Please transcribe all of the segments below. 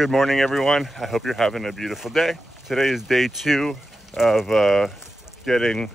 Good morning, everyone. I hope you're having a beautiful day. Today is day two of uh, getting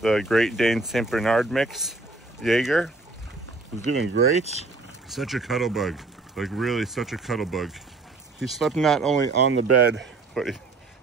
the Great Dane St. Bernard mix. Jager He's doing great. Such a cuddle bug, like really such a cuddle bug. He slept not only on the bed, but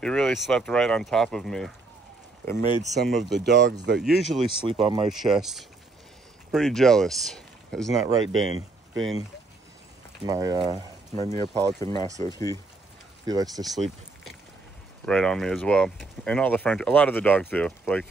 he, really slept right on top of me. It made some of the dogs that usually sleep on my chest pretty jealous. Isn't that right, Bane? Bane, my uh, my Neapolitan Mastiff, he he likes to sleep right on me as well, and all the French. A lot of the dogs do. Like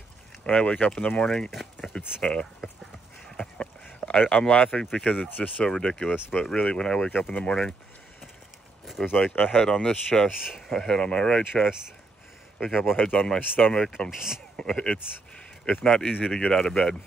when I wake up in the morning, it's. Uh, I, I'm laughing because it's just so ridiculous, but really, when I wake up in the morning, there's like a head on this chest, a head on my right chest, a couple heads on my stomach. I'm just, it's, it's not easy to get out of bed.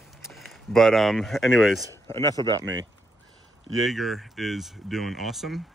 But um, anyways, enough about me. Jager is doing awesome.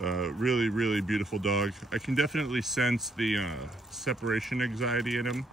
Really, really beautiful dog. I can definitely sense the uh, separation anxiety in him.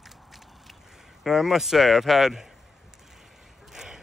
And I must say, I've had,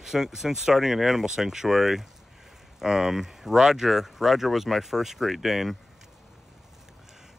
since, since starting an animal sanctuary, um, Roger, Roger was my first Great Dane.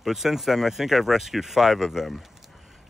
But since then, I think I've rescued five of them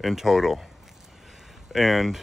in total. And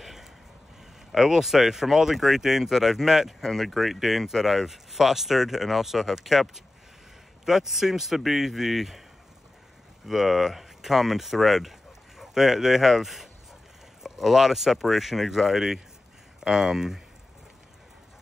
I will say, from all the Great Danes that I've met and the Great Danes that I've fostered and also have kept, that seems to be the the common thread. They they have a lot of separation anxiety. Um,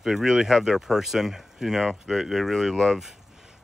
they really have their person, you know. They they really love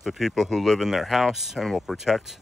the people who live in their house and will protect.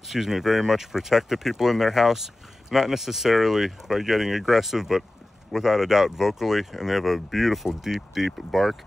Excuse me, very much protect the people in their house. Not necessarily by getting aggressive, but without a doubt vocally. And they have a beautiful, deep, deep bark.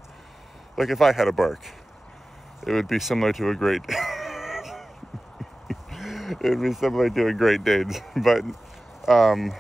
Like if I had a bark, it would be similar to a great it would be similar to a great Danes. But um,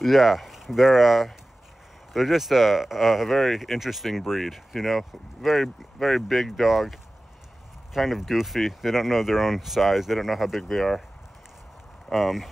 yeah, they're uh, they're just a, a very interesting breed. You know, very very big dog, kind of goofy. They don't know their own size. They don't know how big they are. Um,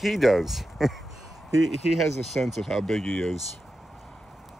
he does. he he has a sense of how big he is.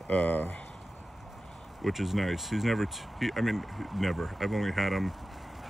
Uh, which is nice. He's never, he, I mean, never. I've only had him.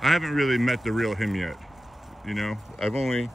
I haven't really met the real him yet. You know, I've only,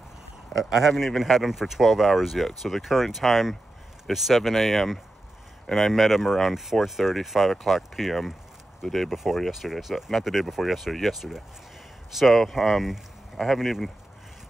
I, I haven't even had him for 12 hours yet. So the current time is 7 a.m. and I met him around 4:30, 5 o'clock p.m. the day before yesterday. So not the day before yesterday, yesterday. So um, I haven't even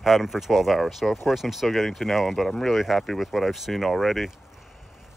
had him for 12 hours. So of course I'm still getting to know him, but I'm really happy with what I've seen already.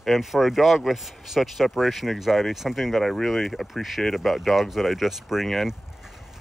And for a dog with such separation anxiety, something that I really appreciate about dogs that I just bring in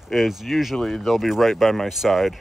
is usually they'll be right by my side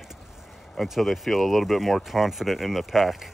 until they feel a little bit more confident in the pack.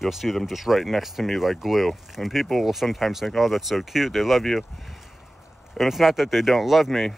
You'll see them just right next to me like glue. And people will sometimes think, oh, that's so cute, they love you. And it's not that they don't love me,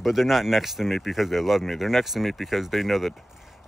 but they're not next to me because they love me. They're next to me because they know that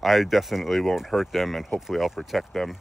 I definitely won't hurt them and hopefully I'll protect them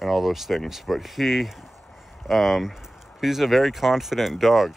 and all those things. But he um, he's a very confident dog.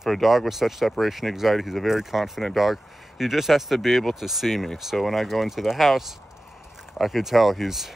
For a dog with such separation anxiety, he's a very confident dog. He just has to be able to see me. So when I go into the house, I could tell he's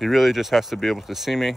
he really just has to be able to see me.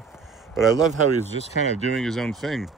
But I love how he's just kind of doing his own thing.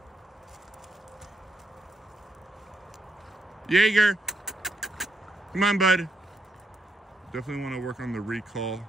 Jager, come on, bud. Definitely want to work on the recall,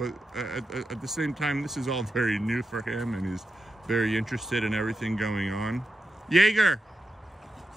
but at, at, the same time, this is all very new for him, and he's very interested in everything going on. Jager,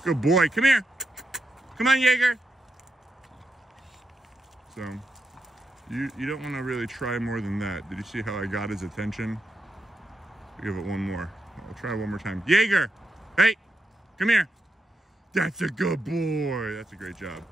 good boy, come here. Come on, Jager. So, you, you don't want to really try more than that. Did you see how I got his attention? Give it one more. I'll try one more time. Jager, hey, come here. That's a good boy. That's a great job.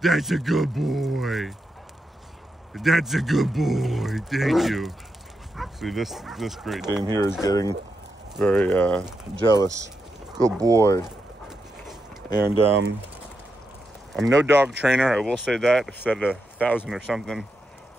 That's a good boy. That's a good boy. Thank you. See, this this Great Dane here is getting very uh, jealous. Good boy. And um, I'm no dog trainer. I will say that. I've said it a thousand or something,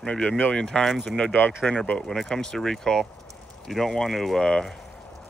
maybe a million times. I'm no dog trainer, but when it comes to recall, you don't want to uh,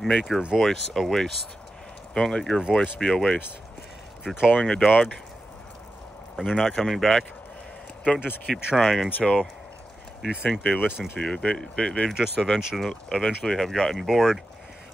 make your voice a waste. Don't let your voice be a waste. If you're calling a dog and they're not coming back, don't just keep trying until you think they listen to you. They, they, they've just eventually, eventually have gotten bored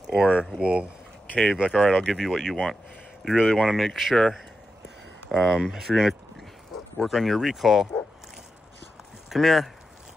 or will cave like, all right, I'll give you what you want. You really want to make sure um, if you're going to work on your recall. Come here,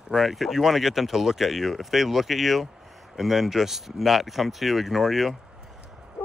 right? You want to get them to look at you. If they look at you and then just not come to you, ignore you,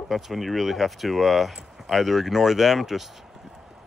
that's when you really have to uh, either ignore them, just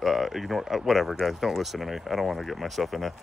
uh, ignore uh, whatever, guys. Don't listen to me. I don't want to get myself in a.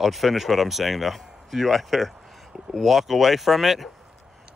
I'll finish what I'm saying though. You either walk away from it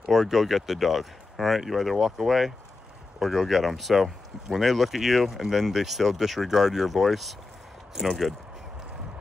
or go get the dog. All right, you either walk away or go get them. So when they look at you and then they still disregard your voice, it's no good.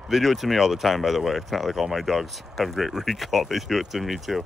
They do it to me all the time, by the way. It's not like all my dogs have great recall. They do it to me too.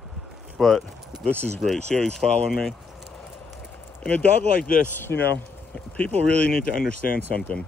But this is great. See how he's following me? And a dog like this, you know, people really need to understand something.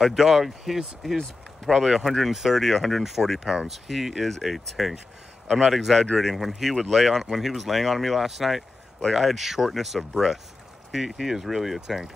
A dog, he's he's probably 130, 140 pounds. He is a tank. I'm not exaggerating. When he would lay on, when he was laying on me last night, like I had shortness of breath. He he is really a tank.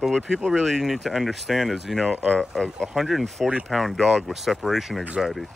But what people really need to understand is, you know, a, a 140 pound dog with separation anxiety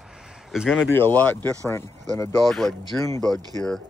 is going to be a lot different than a dog like Junebug here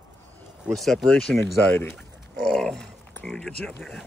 with separation anxiety. Oh, let me get you up here.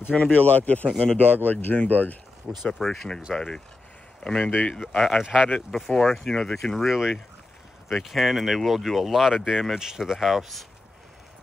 It's going to be a lot different than a dog like Junebug with separation anxiety. I mean, they I, I've had it before. You know, they can really, they can and they will do a lot of damage to the house.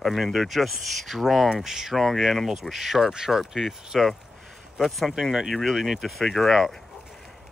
I mean, they're just strong, strong animals with sharp, sharp teeth. So that's something that you really need to figure out.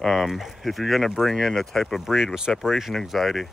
Um, if you're going to bring in a type of breed with separation anxiety,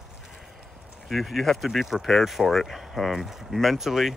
you, you have to be prepared for it um, mentally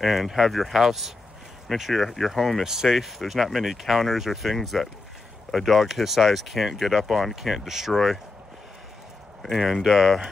and have your house, make sure your, your home is safe. There's not many counters or things that a dog his size can't get up on, can't destroy. And uh,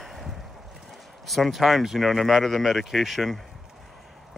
sometimes, you know, no matter the medication,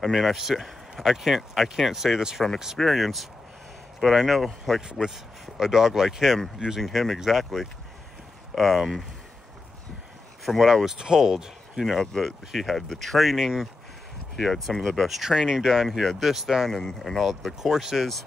I mean, I've se- I can't I can't say this from experience, but I know like with a dog like him, using him exactly, um, from what I was told, you know, the he had the training, he had some of the best training done, he had this done, and and all the courses.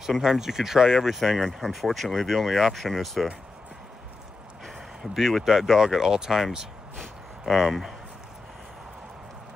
Sometimes you could try everything, and unfortunately, the only option is to be with that dog at all times. Um,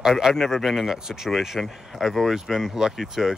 I've, I've never been in that situation. I've always been lucky to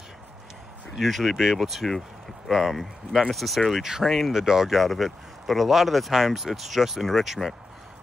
usually be able to um, not necessarily train the dog out of it, but a lot of the times it's just enrichment.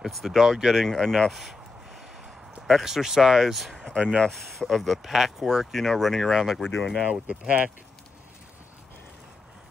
It's the dog getting enough exercise, enough of the pack work, you know, running around like we're doing now with the pack.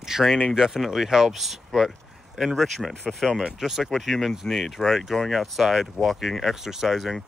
Training definitely helps, but enrichment, fulfillment, just like what humans need, right? Going outside, walking, exercising,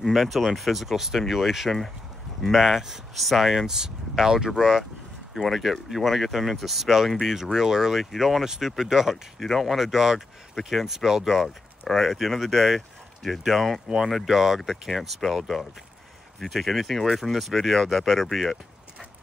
mental and physical stimulation, math, science, algebra. You want to get you want to get them into spelling bees real early. You don't want a stupid dog. You don't want a dog that can't spell dog. All right, at the end of the day, you don't want a dog that can't spell dog. If you take anything away from this video, that better be it.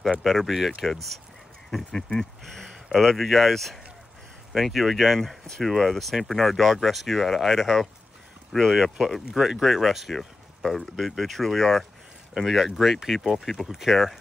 That better be it, kids. I love you guys. Thank you again to uh, the St. Bernard Dog Rescue out of Idaho. Really a great, great rescue. Uh, they, they truly are. And they got great people, people who care.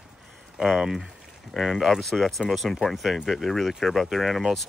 Um, and obviously, that's the most important thing. They, they really care about their animals,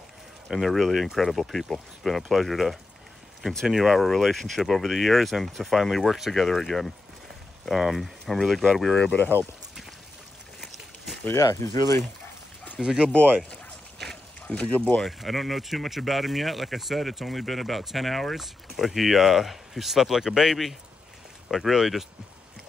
and they're really incredible people. It's been a pleasure to continue our relationship over the years and to finally work together again. Um, I'm really glad we were able to help. But yeah, he's really, he's a good boy. He's a good boy. I don't know too much about him yet. Like I said, it's only been about 10 hours, but he, uh, he slept like a baby like really just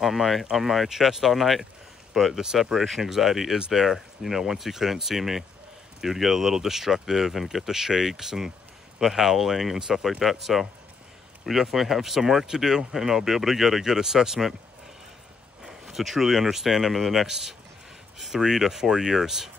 on my on my chest all night. But the separation anxiety is there. You know, once he couldn't see me, he would get a little destructive and get the shakes and the howling and stuff like that. So we definitely have some work to do, and I'll be able to get a good assessment to truly understand him in the next three to four years.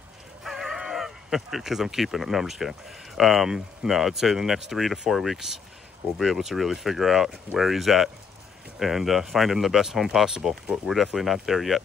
Because I'm keeping it. No, I'm just kidding. Um, no, I'd say the next three to four weeks, we'll be able to really figure out where he's at and uh, find him the best home possible. But we're definitely not there yet.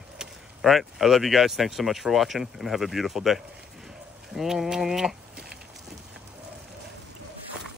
All right. I love you guys. Thanks so much for watching and have a beautiful day.